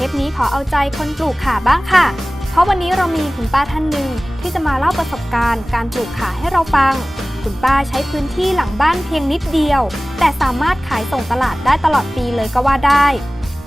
เทปนี้ขอเอาใจคนปลูกข่าบ้างค่ะ เพราะวันนี้เรามีคุณป้าท่านหนึ่งที่จะมาเล่าประสบการณ์การปลูกข่าให้เราฟัง คุณป้าใช้พื้นที่หลังบ้านเพียงนิดเดียว แต่สามารถขายส่งตลาดได้ตลอดปีเลยก็ว่าได้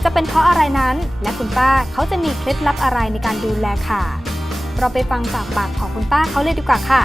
จะเป็นเพราะอะไรนั้น และคุณป้าเขาจะมีเคล็ดลับอะไรในการดูแลข่าเราไปฟังจากปากของคุณป้าเขาเลยดีกว่าค่ะ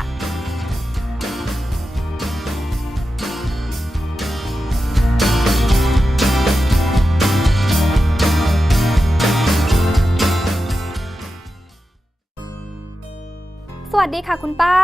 วัสดีค่ะคุณป้า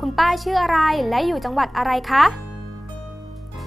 คุณป้าชื่ออะไรและอยู่จังหวัดอะไรคะ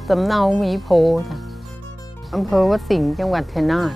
สำเนาหมีโพจ้ะอำเภอวัดสิงห์จังหวัดชัยนาท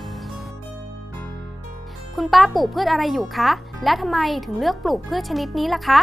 คุณป้าปลูกพืชอะไรอยู่คะ และทำไมถึงเลือกปลูกพืชชนิดนี้ล่ะคะ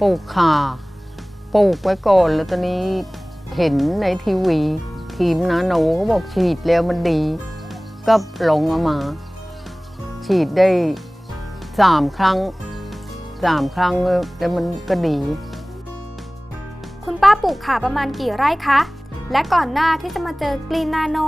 ปลูกข่า ปลูกไว้ก่อนแล้วตอนนี้เห็นในทีวี ทีมนาโนเขาบอกฉีดแล้วมันดี ก็ลงเอามา ฉีดได้สามครั้ง สามครั้งแล้วมันก็ดี คุณป้าปลูกข่าประมาณกี่ไร่คะ และก่อนหน้าที่จะมาเจอกรีนนาโน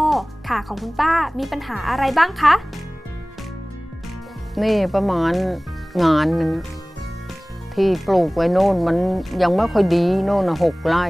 ข่าของคุณป้ามีปัญหาอะไรบ้างคะ นี่ประมาณงานหนึ่งที่ปลูกไว้โน่นมันยังไม่ค่อยดีโน่นนะหกไร่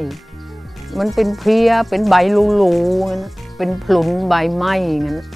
มันเป็นเพลี้ยเป็นใบรูๆงั้นนะเป็นผลุนใบไหม้งั้นนะ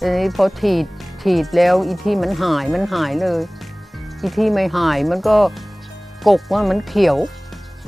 ทีนี้พอฉีดฉีดแล้วอีที่มันหายมันหายเลย อีที่ไม่หายมันก็กกว่ามันเขียว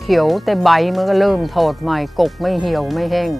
เขียวแต่ใบมันก็เริ่มถอดใหม่กกไม่เหี่ยวไม่แห้ง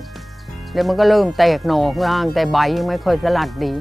แล้วมันก็เริ่มแตกหน่อข้างล่างแต่ใบยังไม่ค่อยสลัดดี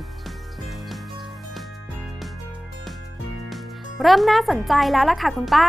เริ่มน่าสนใจแล้วล่ะค่ะคุณป้า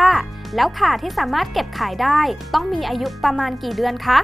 แล้วข่าที่สามารถเก็บขายได้ต้องมีอายุประมาณกี่เดือนคะ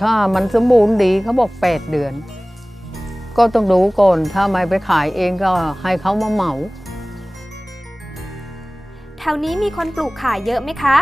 ถ้ามันสมบูรณ์ดีเขาบอก 8 เดือน ก็ต้องดูก่อน ถ้าไม่ไปขายเองก็ให้เขามาเหมาแถวนี้มีคนปลูกข่าเยอะไหมคะ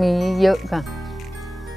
มีเยอะค่ะ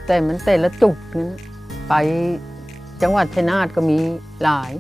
แต่มันแต่ละจุดนั้นนะไปจังหวัดชัยนาทก็มีหลาย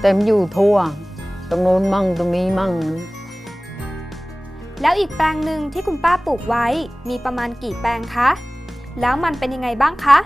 แต่มันอยู่ทั่ว ตรงโน้นมั่งตรงนี้มั่ง แล้วอีกแปลงหนึ่งที่คุณป้าปลูกไว้มีประมาณกี่แปลงคะ แล้วมันเป็นยังไงบ้างคะ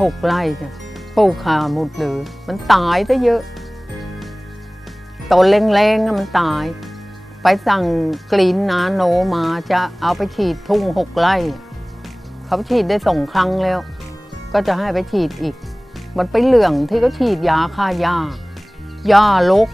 หกไร่จ้ะปลูกขาหมดเลย มันตายซะเยอะตอนแรงๆอะมันตาย ไปสั่งกรีนนาโนมาจะเอาไปฉีดทุ่งหกไร่ เขาฉีดได้สองครั้งแล้ว ก็จะให้ไปฉีดอีก มันไปเหลืองที่เขาฉีดยาฆ่าหญ้าหญ้าลก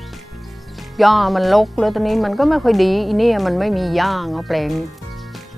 หญ้ามันลกแล้วตอนนี้มันก็ไม่ค่อยดีอีนี่มันไม่มีหญ้าเงาแปลง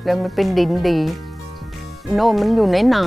แล้วมันเป็นดินดี โน่นมันอยู่ในนา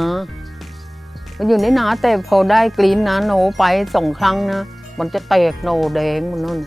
มันอยู่ในนาแต่พอได้กรีนนาโนไปสองครั้งนะ มันจะแตกโนแดงมันนั่น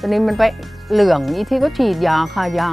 ตอนนี้มันไป เหลืองอีที่ก็ฉีดยาฆ่าหญ้า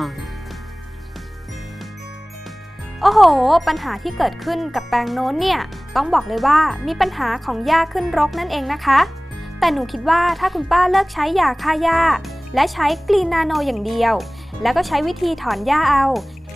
โอ้โห ปัญหาที่เกิดขึ้นกับแปลงโน้นเนี่ย ต้องบอกเลยว่ามีปัญหาของหญ้าขึ้นรกนั่นเองนะคะ แต่หนูคิดว่าถ้าคุณป้าเลิกใช้ยาฆ่าหญ้า และใช้กรีนนาโนอย่างเดียว แล้วก็ใช้วิธีถอนหญ้าเอา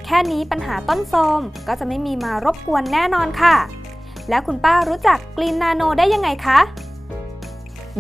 แค่นี้ปัญหาต้นโทรมก็จะไม่มีมารบกวนแน่นอนค่ะ แล้วคุณป้ารู้จักกรีนนาโนได้ยังไงคะ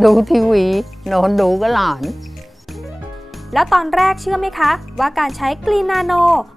ดูทีวีนอนดูก็หลาน แล้วตอนแรกเชื่อไหมคะ ว่าการใช้กรีนนาโน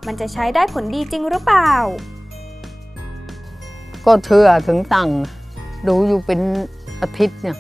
มันจะใช้ได้ผลดีจริงหรือเปล่า ก็เชื่อถึงสั่งดูอยู่เป็นอาทิตย์เนี่ย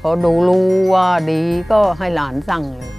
พอดูรู้ว่าดีก็ให้หลานสั่งเลย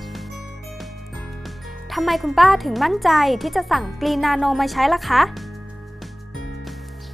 ทำไมคุณป้าถึงมั่นใจที่จะสั่งกรีนนาโนมาใช้ล่ะคะ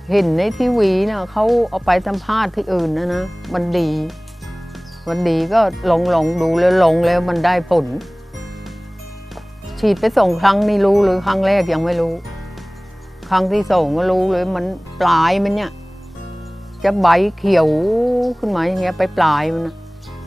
เห็นในทีวีนะเขาเอาไปสัมภาษณ์ที่อื่นนะนะ มันดี มันดีก็ลองลองดูแล้วลองแล้วมันได้ผล ฉีดไปสองครั้งนี่รู้เลยครั้งแรกยังไม่รู้ ครั้งที่สองก็รู้เลยมันปลายมันเนี่ย จะใบเขียวขึ้นมาอย่างเงี้ยไปปลายมันนะ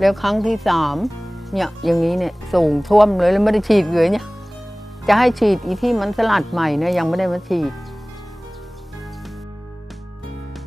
แล้วครั้งที่สามเนี่ยอย่างนี้เนี่ยสูงท่วมเลยแล้วไม่ได้ฉีดเลยเนี่ย จะให้ฉีดอีที่มันสลัดใหม่เนี่ยยังไม่ได้มาฉีด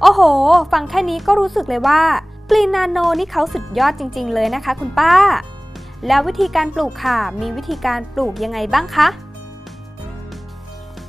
โอ้โห ฟังแค่นี้ก็รู้สึกเลยว่า กรีนนาโนนี่เขาสุดยอดจริง ๆ เลยนะคะ คุณป้า แล้ววิธีการปลูกค่ะ มีวิธีการปลูกยังไงบ้างคะ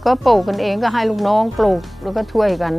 ก็ปลูกกันเองก็ให้ลูกน้องปลูกแล้วก็ช่วยกัน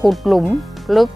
ขุดหลุมลึก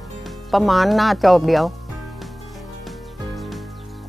ประมาณหน้าจอบเดียว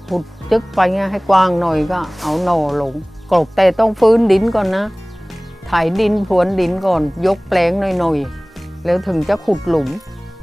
ขุดจึกไปเงี้ยให้กว้างหน่อยก็เอาหน่อลงกลบแต่ต้องฟื้นดินก่อนนะไถดินพรวนดินก่อน ยกแปลงหน่อยๆแล้วถึงจะขุดหลุม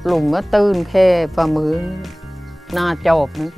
หลุมก็ตื้นแค่ฝ่ามือ หน้าจอบนะ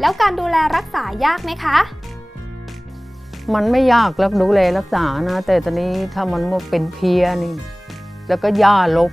แล้วการดูแลรักษายากไหมคะ มันไม่ยากแล้วดูแลรักษานะ แต่ตอนนี้ถ้ามันเป็นเพลียนี่ แล้วก็หญ้าลก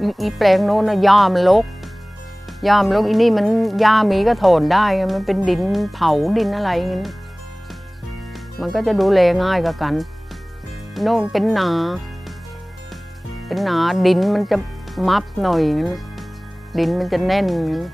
อีอีแปลงโน้นนะหญ้ามันลกหญ้ามันลกอีนี่มันหญ้ามีก็ถอนได้ มันเป็นดินเผาดินอะไรอย่างนี้มันก็จะดูแลง่ายกว่ากัน โน่นเป็นนา เป็นนาดินมันจะ มับหน่อยอย่างนั้นดินมันจะแน่นอย่างนั้น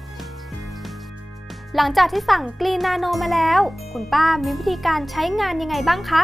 หลังจากที่สั่งกรีนนาโนมาแล้ว คุณป้ามีวิธีการใช้งานยังไงบ้างคะ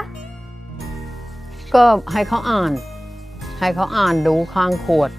ก็ให้เขาอ่าน ให้เขาอ่านดูข้างขวด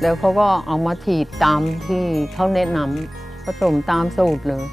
แล้วเขาก็เอามาฉีดตามที่เขาแนะนำผสมตามสูตรเลย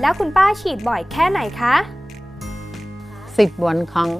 แล้วคุณป้าฉีดบ่อยแค่ไหนคะสิบวันครั้ง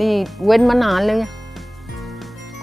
นี่เว้นมานานเลยเนี่ย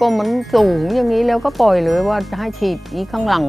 ก็มันสูงอย่างนี้แล้วก็ปล่อยเลยว่าจะให้ฉีดอีกข้างหลัง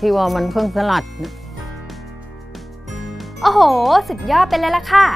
ที่ว่ามันเพิ่งสลัดเนี่ยโอ้โห สุดยอดไปเลยล่ะค่ะ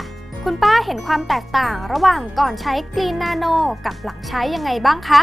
คุณป้าเห็นความแตกต่างระหว่างก่อนใช้กรีนนาโนกับหลังใช้ยังไงบ้างคะ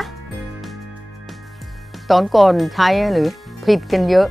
ตอนก่อนใช้หรือผิดกันเยอะ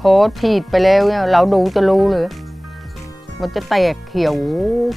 พอฉีดไปแล้วเนี่ยเราดูจะรู้เลยมันจะแตกเขียว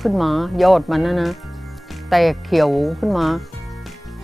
ขึ้นมา ยอดมันนะนะ แตกเขียวขึ้นมา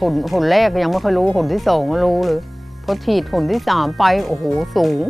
หนหนแรกก็ยังไม่ค่อยรู้หนที่สองก็รู้เลยพอฉีดหนที่สามไปโอ้โหสูง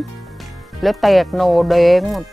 แล้วแตกโนแดงหมด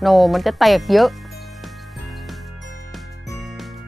โนมันจะแตกเยอะ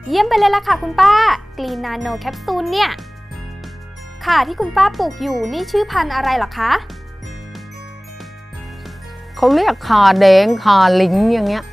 เยี่ยมไปเลยล่ะค่ะคุณป้ากรีนนาโนแคปซูลเนี่ยค่ะที่คุณป้าปลูกอยู่นี่ชื่อพันธุ์อะไรเหรอคะเขาเรียกขาแดงขาลิงอย่างเงี้ย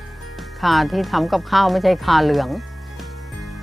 ขาที่ทำกับข้าวไม่ใช่ขาเหลือง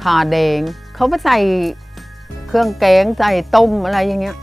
ขาแดง เขาไปใส่เครื่องแกงใส่ต้มอะไรอย่างเงี้ย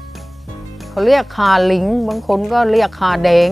เขาเรียกขาลิงบางคนก็เรียกขาแดง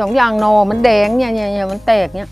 สองอย่างหนอมันแดงเนี่ยเนี่ยเนี่ยมันแตกเนี่ย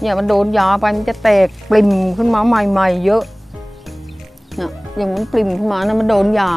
เนี่ยมันโดนยาไปมันจะแตกปริ่มขึ้นมาใหม่ๆเยอะเนี่ยอย่างมันปริ่มขึ้นมานะมันโดนยา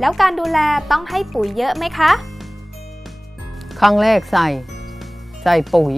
แล้วการดูแลต้องให้ปุ๋ยเยอะไหมคะ ครั้งแรกใส่ ใส่ปุ๋ย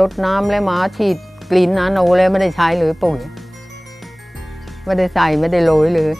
ลดน้ำและหมาฉีด กลีนนาโนแล้วไม่ได้ใช้เลยปุ๋ยไม่ได้ใส่ไม่ได้โรยเลย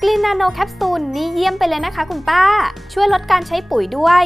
กรีนนาโนแคปซูลนี่เยี่ยมไปเลยนะคะคุณป้า ช่วยลดการใช้ปุ๋ยด้วย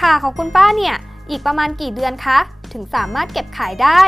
ค่ะของคุณป้าเนี่ย อีกประมาณกี่เดือนคะ ถึงสามารถเก็บขายได้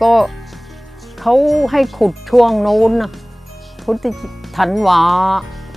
ก็เขาให้ขุดช่วงนู้นนะพุทธิธันวา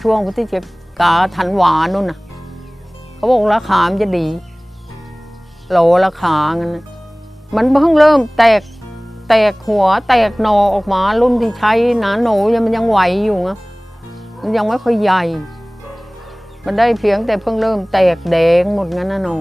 ช่วงพุทธิจิกาธันวานู่นนะเขาบอกราคามันจะดี โลราคางั้นนะมันเพิ่งเริ่มแตกแตกหัวแตกหนอออกมารุ่นที่ใช้หนาโหนยังมันยังไหวอยู่นะมันยังไม่ค่อยใหญ่ มันได้เพียงแต่เพิ่งเริ่มแตกแดงหมดงั้นนะหนอ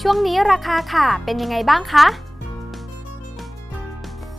ช่วงนี้ราคาค่ะเป็นยังไงบ้างคะ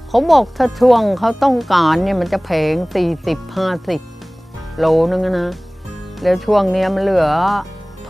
เขาบอกถ้าช่วงเขาต้องการเนี่ยมันจะแพงสี่สิบห้าสิบโลนึงอะนะ แล้วช่วงเนี้ยมันเหลือ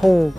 ถูก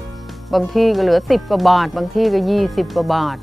บางที่ก็เหลือสิบกว่าบาท บางที่ก็ยี่สิบกว่าบาท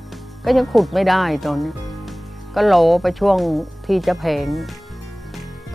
ก็ยังขุดไม่ได้ตอนนี้ก็โลไปช่วงที่จะแพง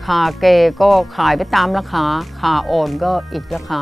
ขาเกก็ขายไปตามราคาขาอ่อนก็อีกราคา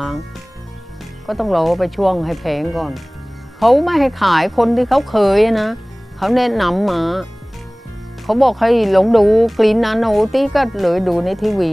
ก็ต้องโลไปช่วงให้แพงก่อน เขาไม่ให้ขายคนที่เขาเคยนะเขาแนะนำมาเขาบอกให้ลองดูกรีนนาโนที่ก็เลยดูในทีวี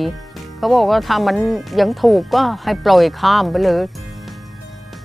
เขาบอกว่าถ้ามันยังถูกก็ให้ปล่อยข้ามไปเลย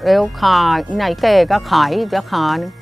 แล้วขาอีไหนแก่ก็ขายอีกราคาหนึง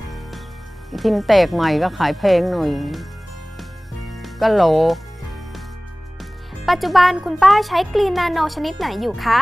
ที่มันแตกใหม่ก็ขายแพงหน่อย ก็โล ปัจจุบันคุณป้าใช้กรีนนาโนชนิดไหนอยู่คะ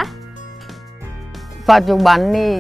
ปัจจุบันนี่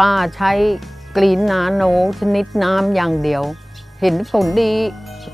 ป้าใช้กรีนนาโนชนิดน้ำอย่างเดียว เห็นผลดี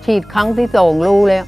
ฉีดครั้งที่สองรู้แล้ว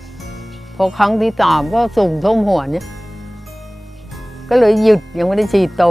พอครั้งที่สามก็สูงท่วมหัวเนี่ย ก็เลยหยุดยังไม่ได้ฉีดโต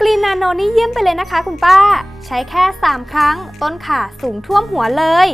กรีนนาโนนี่เยี่ยมไปเลยนะคะคุณป้า ใช้แค่ 3 ครั้ง ต้นขาสูงท่วมหัวเลย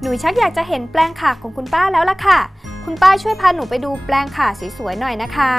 หนูชักอยากจะเห็นแปลงขาของคุณป้าแล้วล่ะค่ะ คุณป้าช่วยพาหนูไปดูแปลงขาสวยๆหน่อยนะคะ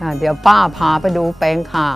อะเดี๋ยวป้าพาไปดูแปลงขา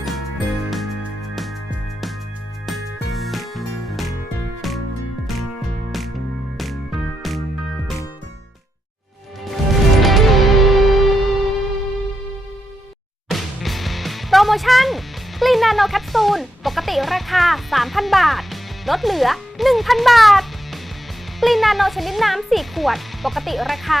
วด ปกติราคา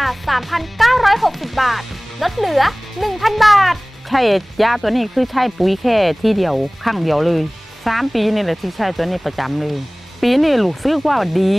3,960 บาท ลดเหลือ 1,000 บาท ใช่ยาตัวนี้คือใช้ปุ๋ยแค่ที่เดียวข้างเดียวเลยสามปีนี่แหละที่ใช้ตัวนี้ประจำเลย ปีนี้ลูกซื้อว่าดี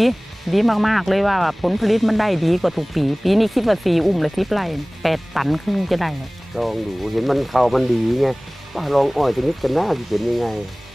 ดีมากๆเลยว่าผลผลิตมันได้ดีกว่าทุกปี ปีนี้คิดว่าสีอุ้มละทิปไร่แปดตันครึ่งจะได้ลองดูเห็นมันเขามันดีไงว่าลองอ้อยชนิดกันหน้าจะเป็นยังไง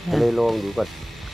อืมก็เลยลองดูก็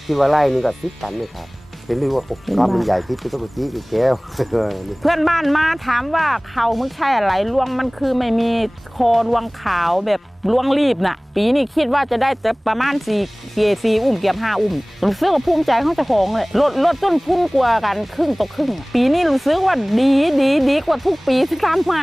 คิดว่าไร่หนึงก็สิบตันเลยครับ เห็นเลยว่าโอ้เห็นกล้ามมันว่าใหญ่ที่ต้องกจี้อีกแก้วเออนี่เพื่อนบ้านมาถามว่าเขามึงใช่อะไรรวงมันคือไม่มีคอรวงขาวแบบรวงรีบน่ะ ปีนี้คิดว่าจะได้แต่ประมาณสี่เกียสี่อุ้มเกียบห้าอุ้มรู้สึกว่าภูมิใจของเจ้าของเลยลดลดต้นทุนกว่ากันครึ่งต่อครึ่งอะปีนี้รู้สึกว่าดีดีดีกว่าทุกปีที่ทำมา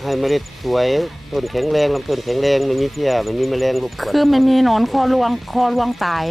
ให้เมล็ดสวยต้นแข็งแรงลำต้นแข็งแรงไม่มีเพี้ยไม่มีแมลงรบกวนคือไม่มีหนอนคอรวงคอรวงตาย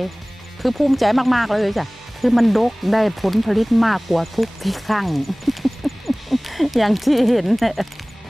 คือภูมิใจมากๆเลยจ้ะ คือมันดกได้ผลผลิตมากกว่าทุกที่ข้ง อย่างที่เห็นเนี่ย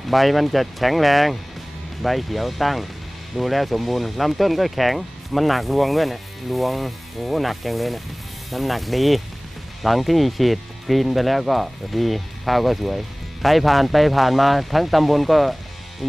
ใบมันจะแข็งแรง ใบเขียวตั้ง ดูแลสมบูรณ์ลำต้นก็แข็งมันหนักรวงด้วยเนี่ยรวงโอ้โหหนักจังเลยเนี่ยน้ำหนักดี หลังที่ฉีดกรีนไปแล้วก็ดีข้าวก็สวย ใครผ่านไปผ่านมาทั้งตำบลก็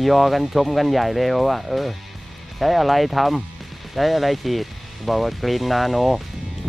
ยอกันชมกันใหญ่เลยว่า เออ ใช้อะไรทำใช้อะไรฉีด บอกว่ากรีนนาโน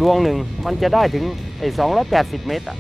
รวงหนึ่งมันจะได้ถึงไอ้280 เมตรอะ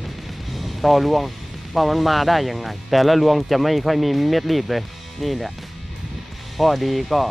ต่อรวงว่ามันมาได้ยังไง แต่ละรวงจะไม่ค่อยมีเม็ดรีบเลยนี่แหละข้อดีก็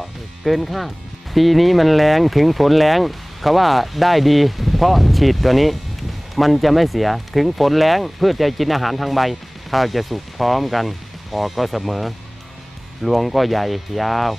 เกินค่าปีนี้มันแรงถึงฝนแรงเขาว่าได้ดี เพราะฉีดตัวนี้มันจะไม่เสียถึงฝนแรงพืชจะกินอาหารทางใบ ข้าวจะสุกพร้อมกันออกก็เสมอรวงก็ใหญ่ยาว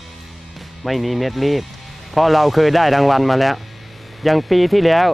ไม่มีเม็ดรีบ เพราะเราเคยได้รางวัลมาแล้ว อย่างปีที่แล้ว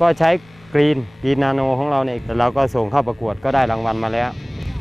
ก็ใช้กรีนกรีนนาโนของเราเนี่ยเราก็ส่งเข้าประกวดก็ได้รางวัลมาแล้ว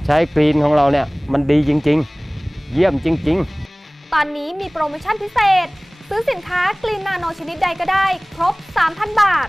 ใช้กรีนของเราเนี่ยมันดีจริง ๆ เยี่ยมจริง ๆ ตอนนี้มีโปรโมชั่นพิเศษ ซื้อสินค้ากลีนนาโนชนิดใดก็ได้ ครบ 3,000 บาท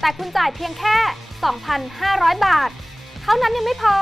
แต่คุณจ่ายเพียงแค่ 2,500 บาท เท่านั้นยังไม่พอ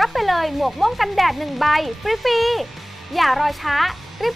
รับไปเลยหมวกม่วงกันแดด 1 ใบฟรีๆอย่ารอช้า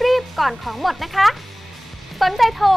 รีบๆก่อนของหมดนะคะ สนใจโทร 02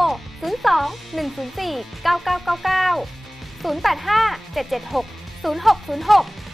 104 9999 085 776 0606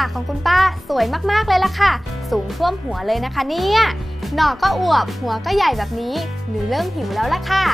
ขาของคุณป้าสวยมากๆเลยล่ะค่ะ สูงท่วมหัวเลยนะคะเนี่ย หน่อก็อวบ หัวก็ใหญ่แบบนี้หรือเริ่มหิวแล้วล่ะค่ะ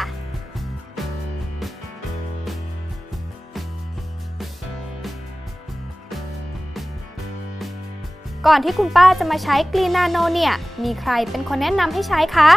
ก่อนที่คุณป้าจะมาใช้กรีนาโนเนี่ย มีใครเป็นคนแนะนำให้ใช้คะ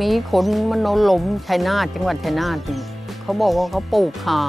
มีคนมโนลมชัยนาทจังหวัดชัยนาทนี่เขาบอกว่าเขาปลูกขา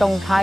ต้องใช้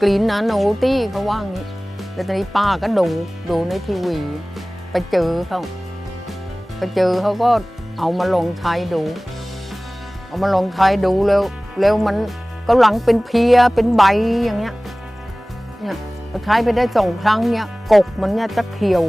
กรีนนาโนตี้เขาว่างี้ แล้วตอนนี้ป้าก็ดูดูในทีวี ไปเจอเขาไปเจอเขาก็เอามาลองใช้ดู เอามาลองใช้ดูแล้วแล้วมันก็หลังเป็นเพียเป็นใบอย่างเงี้ยเนี่ยพอใช้ไปได้สองครั้งเนี่ยกกมันเนี่ยจะเขียว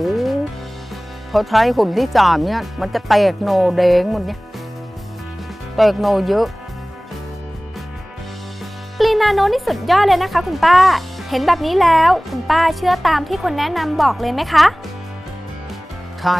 พอใช้หุ่นที่สามเนี่ยมันจะแตกโนแดงหมดเนี่ยแตกโนเยอะ กรีนาโนนี่สุดยอดเลยนะคะ คุณป้า เห็นแบบนี้แล้วคุณป้าเชื่อตามที่คนแนะนำบอกเลยไหมคะ ใช่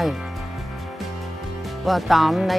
ว่าตามใน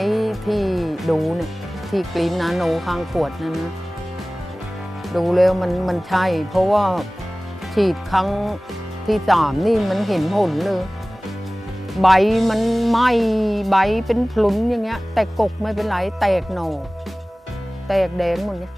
ที่ดูเนี่ยที่กรีนนาโนข้างขวดนั่นนะดูแล้วมันมันใช่ เพราะว่าฉีดครั้งที่สามนี่มันเห็นผลเลย ใบมันไหมใบเป็นพลุนอย่างเงี้ย แต่กกไม่เป็นไรแตกหนอแตกแดงหมดเนี่ย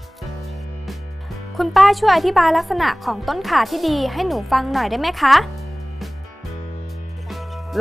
คุณป้าช่วยอธิบายลักษณะของต้นขาที่ดีให้หนูฟังหน่อยได้ไหมคะ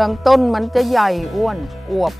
ลำต้นมันจะใหญ่อ้วนอวบ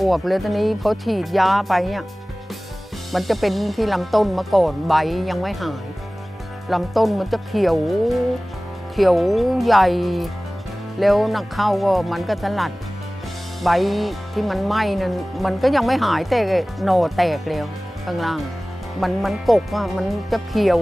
อวบเลยตอนนี้พอฉีดยาไปเนี่ยมันจะเป็นที่ลำต้นมาก่อนใบยังไม่หายลำต้นมันจะเขียว เขียวใหญ่ แล้วนักเข้าก็มันก็สลัด ใบที่มันไหม้นั้นมันก็ยังไม่หายแต่โหนแตกแล้วข้างล่าง มันมันกกอะมันจะเขียว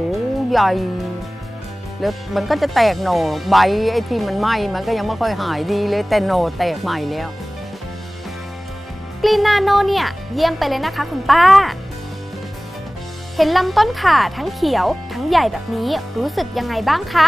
ใหญ่ แล้วมันก็จะแตกหน่อใบไอ้ที่มันไหม้มันก็ยังไม่ค่อยหายดีเลยแต่หน่อแตกใหม่แล้วกรีนนาโนเนี่ยเยี่ยมไปเลยนะคะคุณป้า เห็นลำต้นข่าทั้งเขียวทั้งใหญ่แบบนี้รู้สึกยังไงบ้างคะ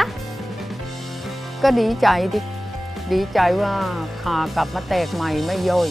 ก็ดีใจที่ดีใจว่าขากลับมาแตกใหม่ไม่ย่อย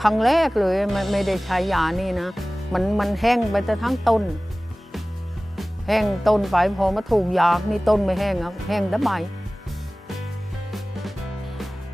ครั้งแรกเลยไม่ไม่ได้ใช้ยานี่นะ มันมันแห้งไปแต่ทั้งต้น แห้งต้นไปพอมาถูกยานี่ต้นไม่แห้งครับแห้งแต่ใบ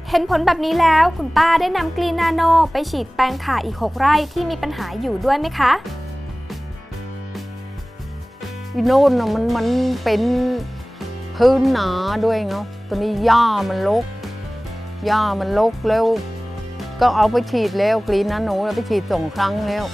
เห็นผลแบบนี้แล้วคุณป้าได้นำกรีนนาโน ไปฉีดแปลงข่าอีก 6 ไร่ที่มีปัญหาอยู่ด้วยไหมคะอีโน่นน่ะมันมันเป็นพื้นหนาด้วยเนาะตัวนี้หญ้ามันรกหญ้ามันรกแล้ว ก็เอาไปฉีดแล้วกรีนนาโนแล้วไปฉีดสองครั้งแล้ว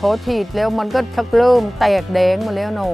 พอฉีดแล้วมันก็ชักเริ่มแตกแดงหมาแล้วหนอ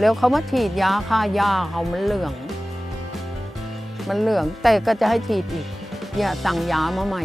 แล้วเขามาฉีดยาฆ่าหญ้าเขามันเหลือง มันเหลืองแต่ก็จะให้ฉีดอีกอย่าสั่งยามาใหม่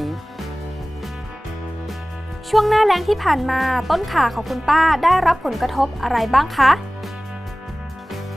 ช่วงหน้าแล้งที่ผ่านมาต้นข่าของคุณป้าได้รับผลกระทบอะไรบ้างคะ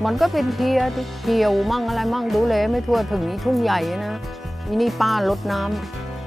มันก็เป็นเพลียที่เกี่ยวมั่งอะไรมั่งดูแลไม่ทั่วถึงนี่ทุ่งใหญ่นะอีนี่ป้าลดน้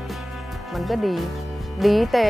ำมันก็ดี ดีแต่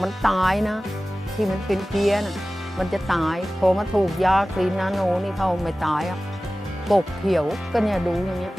มันตายนะ ที่มันเป็นเพลียนะมันจะตายพอมาถูกยากรีนนาโนนี่เขาไม่ตายอะกกเขียวก็เนี่ยดูอย่างเงี้ย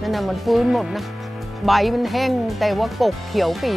นั่นน่ะมันฟื้นหมดนะใบมันแห้งแต่ว่ากกเขียวปี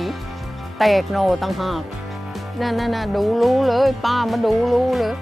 แตกโหนอต่างหากนั่นน่ะดูรู้เลยป้ามาดูรู้เลย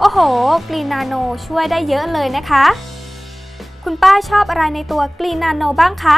โอ้โห กรีนนาโนช่วยได้เยอะเลยนะคะ คุณป้าชอบอะไรในตัวกรีนนาโนบ้างคะ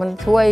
มันช่วย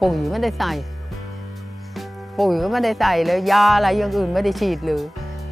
ปุ๋ยไม่ได้ใส่ ปุ๋ยก็ไม่ได้ใส่เลยยาอะไรอย่างอื่นไม่ได้ฉีดเลย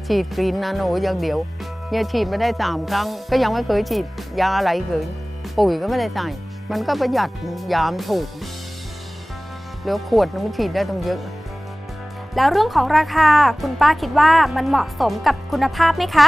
ฉีดกรีนนาโนอย่างเดียว เนี่ยฉีดไม่ได้สามครั้ง ก็ยังไม่เคยฉีดยาอะไรเลยปุ๋ยก็ไม่ได้ใส่ มันก็ประหยัดยามถูกแล้วขวดนึงมันฉีดได้ต้องเยอะ แล้วเรื่องของราคาคุณป้าคิดว่ามันเหมาะสมกับคุณภาพไหมคะ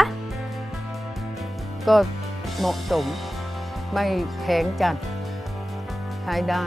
ก็เหมาะสมไม่แพงจัดใช้ได้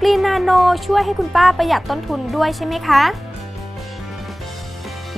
กรีนนาโนช่วยให้คุณป้าประหยัดต้นทุนด้วยใช่ไหมคะ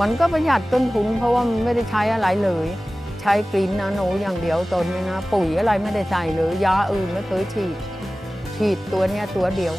มันก็ประหยัดต้นทุนเพราะว่ามันไม่ได้ใช้อะไรเลย ใช้กรีนนาโนอย่างเดียวตอนนี้นะ ปุ๋ยอะไรไม่ได้ใส่เลยยาอื่นไม่เคยฉีด ฉีดตัวเนี้ยตัวเดียว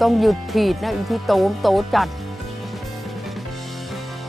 ต้องหยุดฉีดนะอีที่โตมโตจัด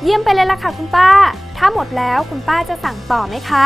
เยี่ยมไปเลยล่ะค่ะคุณป้า ถ้าหมดแล้วคุณป้าจะสั่งต่อไหมคะ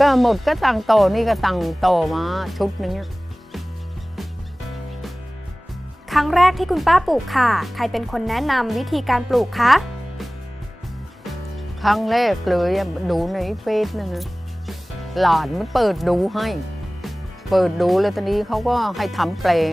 ก็หมดก็สั่งต่อนี่ก็สั่งต่อมาชุดหนึงอะครั้งแรกที่คุณป้าปลูกค่ะ ใครเป็นคนแนะนำวิธีการปลูกคะครั้งแรกเลยอะดูในเฟซนั่นนะหลานมันเปิดดูให้ เปิดดูแล้วตอนนี้เขาก็ให้ทำแปลง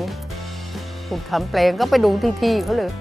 ขุดทำแปลงก็ไปดูที่ที่เขาเลย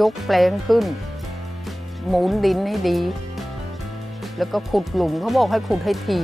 ยกแปลงขึ้น หมุนดินให้ดี แล้วก็ขุดหลุมเขาบอกให้ขุดให้ที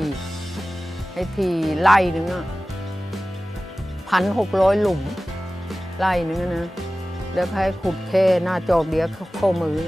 ให้ทีไล่หนึงอะพันหกร้อยหลุมไล่หนึงนะ แล้วให้ขุดแค่หน้าจอบเดียวข้อมือ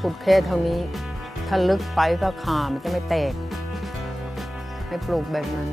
ขุดแค่เท่านี้ ถ้าลึกไปก็ขามันจะไม่แตก ให้ปลูกแบบนั้น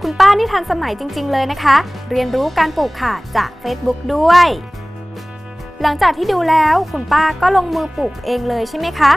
คุณป้านี่ทันสมัยจริง ๆ เลยนะคะ เรียนรู้การปลูกค่ะจาก Facebook ด้วย หลังจากที่ดูแล้วคุณป้าก็ลงมือปลูกเองเลยใช่ไหมคะ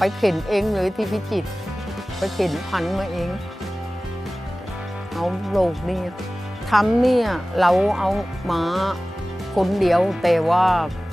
ไปเข็นเองเลยที่พิจิตรไปเข็นพันมาเอง เอาโลกนี่ทำเนี่ยเราเอามาคนเดียวแต่ว่า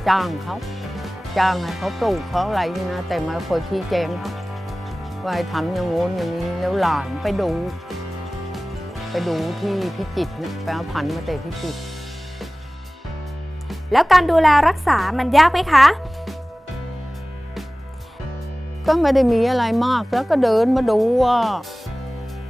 จ้างเขาจ้างให้เขาปลูกเขาอะไรนี่นะแต่มาคอยชี้แจงเขาว่าทำอย่างโน้นอย่างนี้แล้วหลานไปดู ไปดูที่พิจิตรนะไปเอาพันมาแต่พิจิตรแล้วการดูแลรักษามันยากไหมคะ ก็ไม่ได้มีอะไรมากแล้วก็เดินมาดูว่า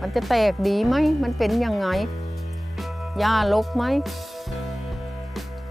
มันจะแตกดีไหมมันเป็นยังไงหญ้าลกไหม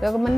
แล้วก็มัน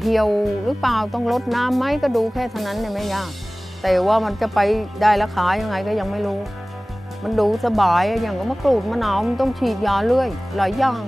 เหี่ยวหรือเปล่าต้องลดน้ำไหมก็ดูแค่เท่านั้นเนี่ยไม่ยาก แต่ว่ามันจะไปได้ราคายังไงก็ยังไม่รู้ มันดูสบายอะอย่างก็มะกรูดมะนาวมันต้องฉีดยาเรื่อยหลายอย่าง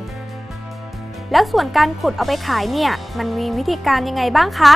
แล้วส่วนการขุดเอาไปขายเนี่ย มันมีวิธีการยังไงบ้างคะ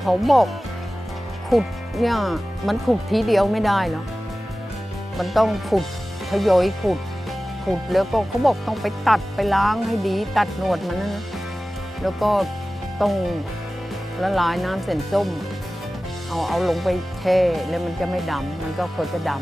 เขาบอก ขุดเนี่ยมันขุดทีเดียวไม่ได้หรอกมันต้องขุดทยอยขุดขุดแล้วก็เขาบอกต้องไปตัดไปล้างให้ดี ตัดหนวดมันนะนะแล้วก็ต้องละลายน้ำเส้นส้ม เอาเอาลงไปแช่แล้วมันจะไม่ดำมันก็ควรจะด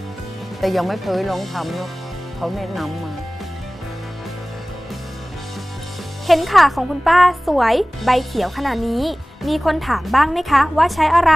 ำแต่ยังไม่เคยลองทำเนาะเขาแนะนำมา เห็นขาของคุณป้าสวยใบเขียวขนาดนี้ มีคนถามบ้างไหมคะ ว่าใช้อะไร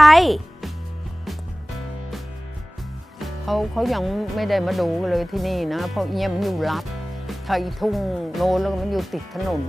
เขาเขายังไม่ได้มาดูเลยที่นี่นะ เพราะเอี่ยมนอยู่รับไทยทุ่งโนนแล้วก็มันอยู่ติดถนน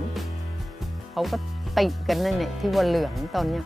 เขาก็ติดกันนั่นเนี่ยที่ว่าเหลืองตอนเนี้ย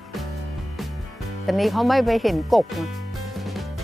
แต่นี้เขาไม่ไปเห็นกกนะ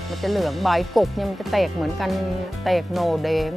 มันจะเหลืองใบกกเนี่ยมันจะแตกเหมือนกันอย่างเงี้ยแตกโนแดง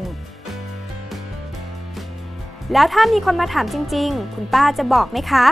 แล้วถ้ามีคนมาถามจริง ๆ คุณป้าจะบอกไหมคะ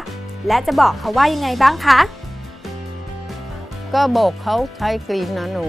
และจะบอกเขาว่ายังไงบ้างคะ ก็บอกเขาใช้กรีนนะหนู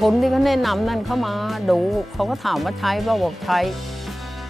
คนที่เขาแนะนำนั่นเขามาดูเขาก็ถามว่าใช้เปล่าบอกใช้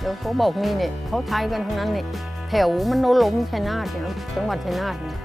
แล้วเขาบอกนี่เนี่ยเขาใช้กันทั้งนั้นเนี่ยแถวมโนลมชัยนาทเนี่ยจังหวัดชัยนาทเนี่ย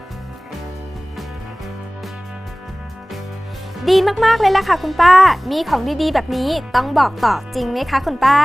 ดีมาก ๆ เลยล่ะค่ะคุณป้า มีของดี ๆ แบบนี้ต้องบอกต่อจริงไหมคะคุณป้า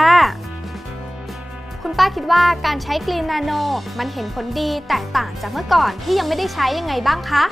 คุณป้าคิดว่าการใช้กรีนนาโน มันเห็นผลดีแตกต่างจากเมื่อก่อนที่ยังไม่ได้ใช้ยังไงบ้างคะ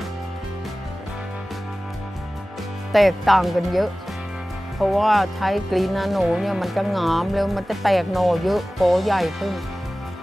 แตกต่างกันเยอะ เพราะว่าใช้กรีนนาโนเนี่ยมันจะงามแล้วมันจะแตกโนเยอะโตใหญ่ขึ้น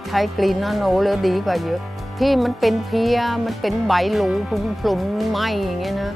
ใช้กรีนนาโนแล้วดีกว่าเยอะ ที่มันเป็นเพียมันเป็นใบหลูพลุนพลุนๆไหมอย่างเงี้ยนะ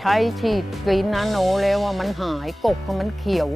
ใช้ฉีดกรีนนาโนแล้วว่ามันหายกกมันเขียว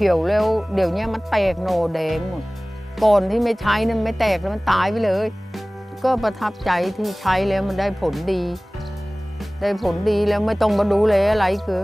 ขียวแล้วเดี๋ยวนี้มันแตกโนแดงหมดก่อนที่ไม่ใช้นั่นไม่แตกแล้วมันตายไปเลย ก็ประทับใจที่ใช้แล้วมันได้ผลดี ได้ผลดีแล้วไม่ต้องมาดูเลยอะไรคือ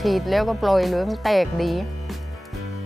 ฉีดแล้วก็ปล่อยเลยมันแตกดี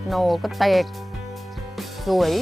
โนก็แตก สวย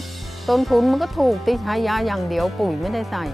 ต้นทุนมันก็ถูกที่ใช้ยาอย่างเดียวปุ๋ยไม่ได้ใส่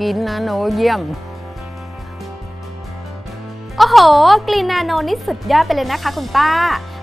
กินนะโนเยี่ยมโอ้โหกรีนนาโนนี่สุดยอดไปเลยนะคะคุณป้า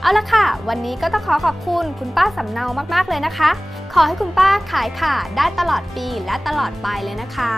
เอาละค่ะ วันนี้ก็ต้องขอขอบคุณคุณป้าสำเนามากๆเลยนะคะ ขอให้คุณป้าขายค่ะได้ตลอดปีและตลอดไปเลยนะคะ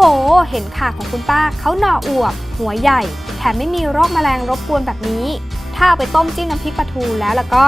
ห เห็นขาของคุณป้าเขาหน่ออวบ หัวใหญ่ แถมไม่มีโรคแมลงรบกวนแบบนี้ ถ้าเอาไปต้มจิ้มน้ำพริกปลาทูแล้วแล้วก็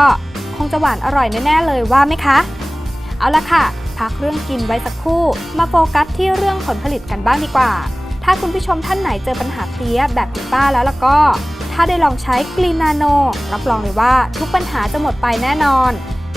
คงจะหวานอร่อยแน่ๆเลยว่าไหมคะ เอาละค่ะ พักเรื่องกินไว้สักครู่ มาโฟกัสที่เรื่องผลผลิตกันบ้างดีกว่า ถ้าคุณผู้ชมท่านไหนเจอปัญหาเพี้ยแบบคุณป้าแล้วแล้วก็ ถ้าได้ลองใช้กรีนนาโน รับรองเลยว่าทุกปัญหาจะหมดไปแน่นอน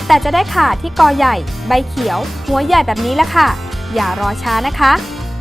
แต่จะได้ขาที่กอใหญ่ ใบเขียว หัวใหญ่แบบนี้แหละค่ะ อย่ารอช้านะคะ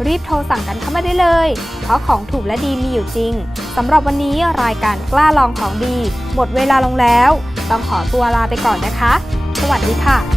รีบโทรสั่งกันเข้ามาได้เลย เพราะของถูกและดีมีอยู่จริง สำหรับวันนี้รายการกล้าลองของดี หมดเวลาลงแล้ว ต้องขอตัวลาไปก่อนนะคะ สวัสดีค่ะ